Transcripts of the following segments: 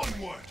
Onward!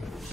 Onward!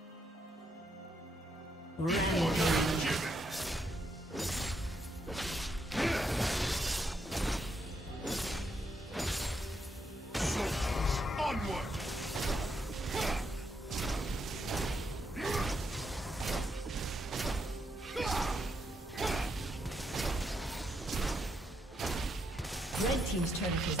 Team's turret has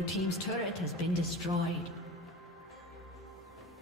Blue Team's turret has been destroyed.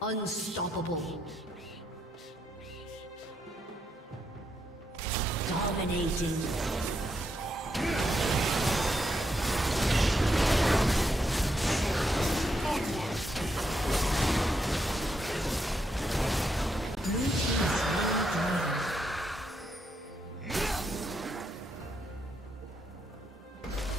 Unstoppable. Dominating.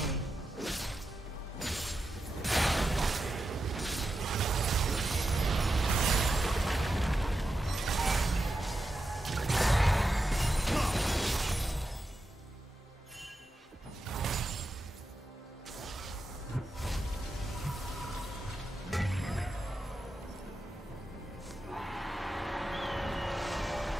destroyed.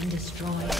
been destroyed.